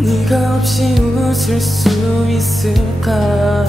네가 없이 웃을 수 있을까?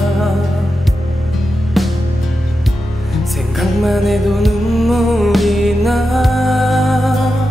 생각만 해도 눈물이 나.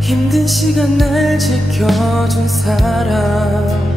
힘든 시간 날 지켜준 사람.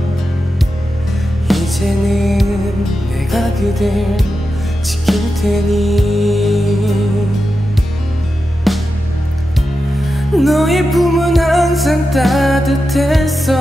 이제는 내가 그댈 지킬 테니 항상 따뜻했어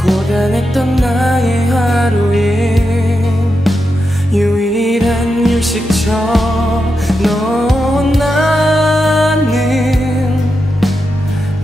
고단했던 나의 하루에 유일한 휴식처. 너 나는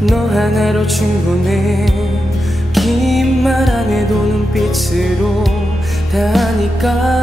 너 하나로 충분해. 긴 말 안 해도 눈빛으로 다 하니까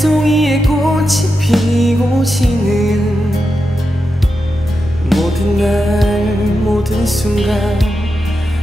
송이의 꽃이 피고 지는 모든 날 모든 순간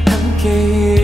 함께.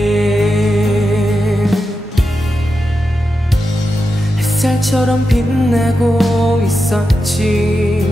햇살처럼 빛나고 있었지.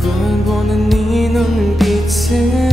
꿈을 보는 네 눈빛은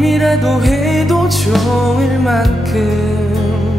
꿈이라도 해도 좋을 만큼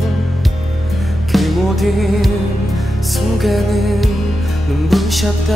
그 모든 순간은 눈부셨다.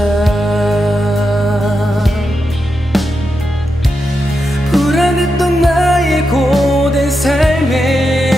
불안했던 나의 고된 삶에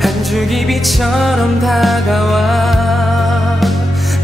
한 줄기 비처럼 다가와.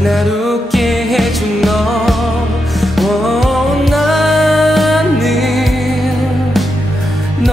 날 웃게 해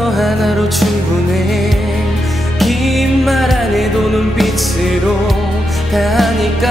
너 하나로 충분해. 긴 말 안 해도 눈빛으로 다 하니까.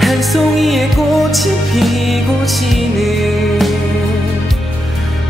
한 송이의 꽃이 피고 지는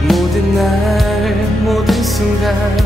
모든 날 모든 순간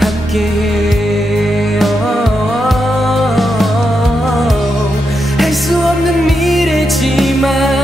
함께 할수 없는 미래지만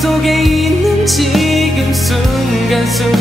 속에 있는 지금 순간순간이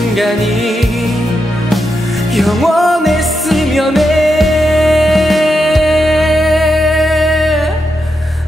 영원했으면 해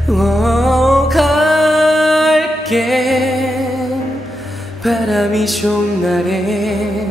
오, 갈게. 바람이 좋은 날에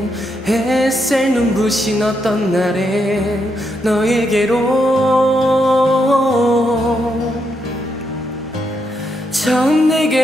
햇살 눈부신 어떤 날에 너에게로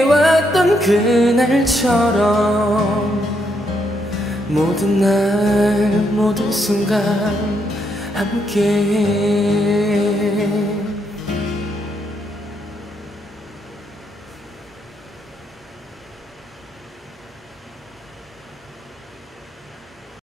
왔던 그날처럼 모든 날 모든 순간 함께